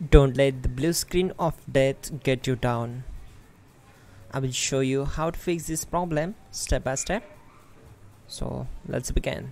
Don't let the blue screen of death get you down. I will show you how to fix this problem step by step. So let's begin.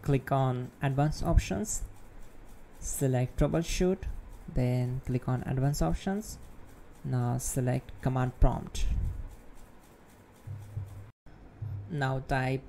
Click on advanced options, select troubleshoot, then click on advanced options. Now select command prompt. Now type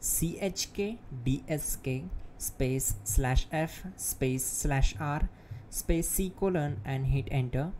chk dsk space slash f space slash r space c colon and hit enter.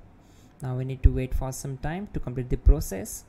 Now we need to wait for some time to complete the process.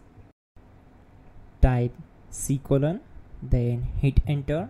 Type c colon then hit enter.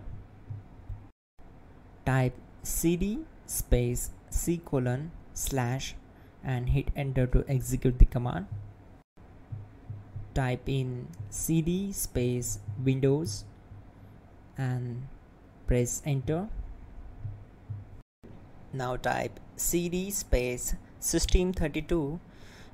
Type cd space c colon slash and hit enter to execute the command. Type in cd space windows and press enter now type cd space system32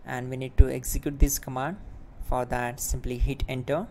and we need to execute this command. For that simply hit enter.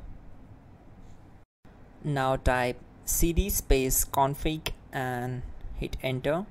Now type cd space config and hit enter.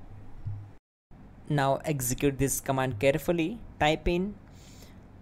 Now execute this command carefully. Type in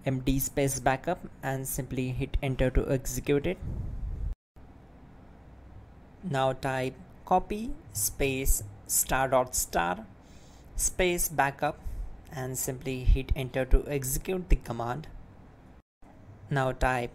md space backup and simply hit enter to execute it. Now type copy space star dot star space backup and simply hit enter to execute the command. Now type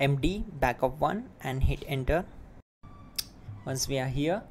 md backup1 and hit enter. Once we are here,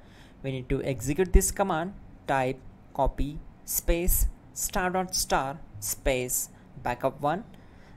we need to execute this command. Type copy space star dot star space backup1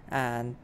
and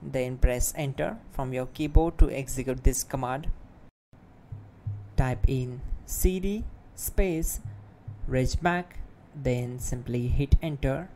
then press enter from your keyboard to execute this command. Type in cd space regback then simply hit enter.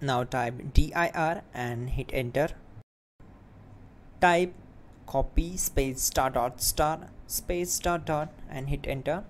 Now type dir and hit enter. Type copy space star dot star space star dot and hit enter.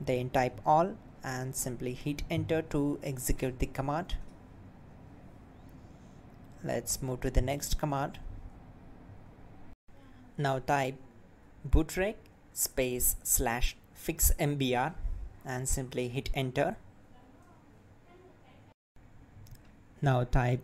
Then type all and simply hit enter to execute the command. Let's move to the next command. Now type bootrec space slash fix mbr and simply hit enter. Now type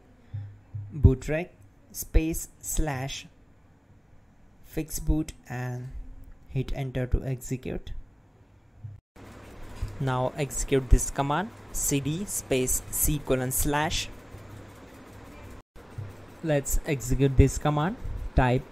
bootrec space slash fix boot and hit enter to execute. Now execute this command cd space c colon slash. Let's execute this command type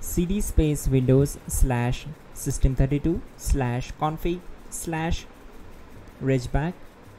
cd space windows slash system32 slash config slash regback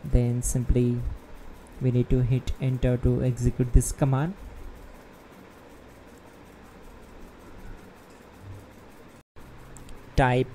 then simply we need to hit enter to execute this command. Type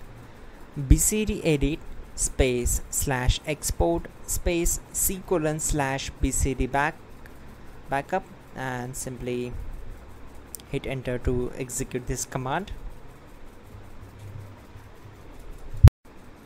bcd edit space slash export space c colon slash bcd back backup and simply hit enter to execute this command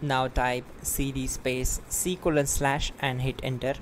Now type cd space c colon slash and hit enter.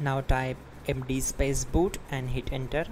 Now type md space boot and hit enter.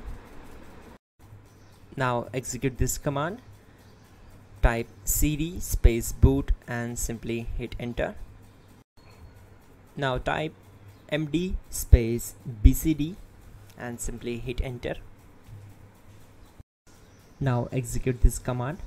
Now execute this command. Type cd space boot and simply hit enter. Now type md space bcd and simply hit enter. Now execute this command.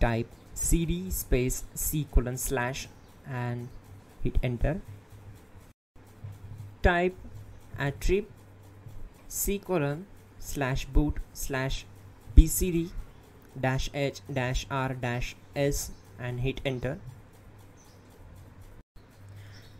Type cd space c colon slash and hit enter. Type attrib c colon slash boot slash bcd dash h dash r dash s and hit enter.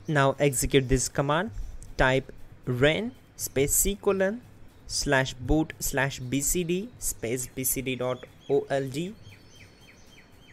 Now execute this command. Type ren space c colon slash boot slash bcd space bcd dot old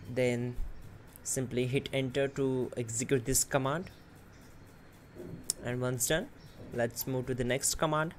then simply hit enter to execute this command. And once done let's move to the next command.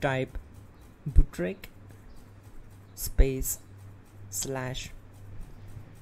Type bootrec space slash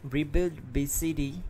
rebuild bcd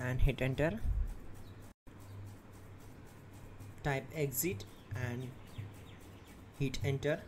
and hit enter. Type exit and hit enter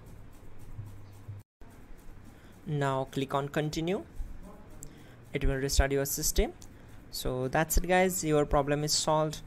now click on continue. It will restart your system. So that's it guys. Your problem is solved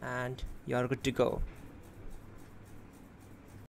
and you're good to go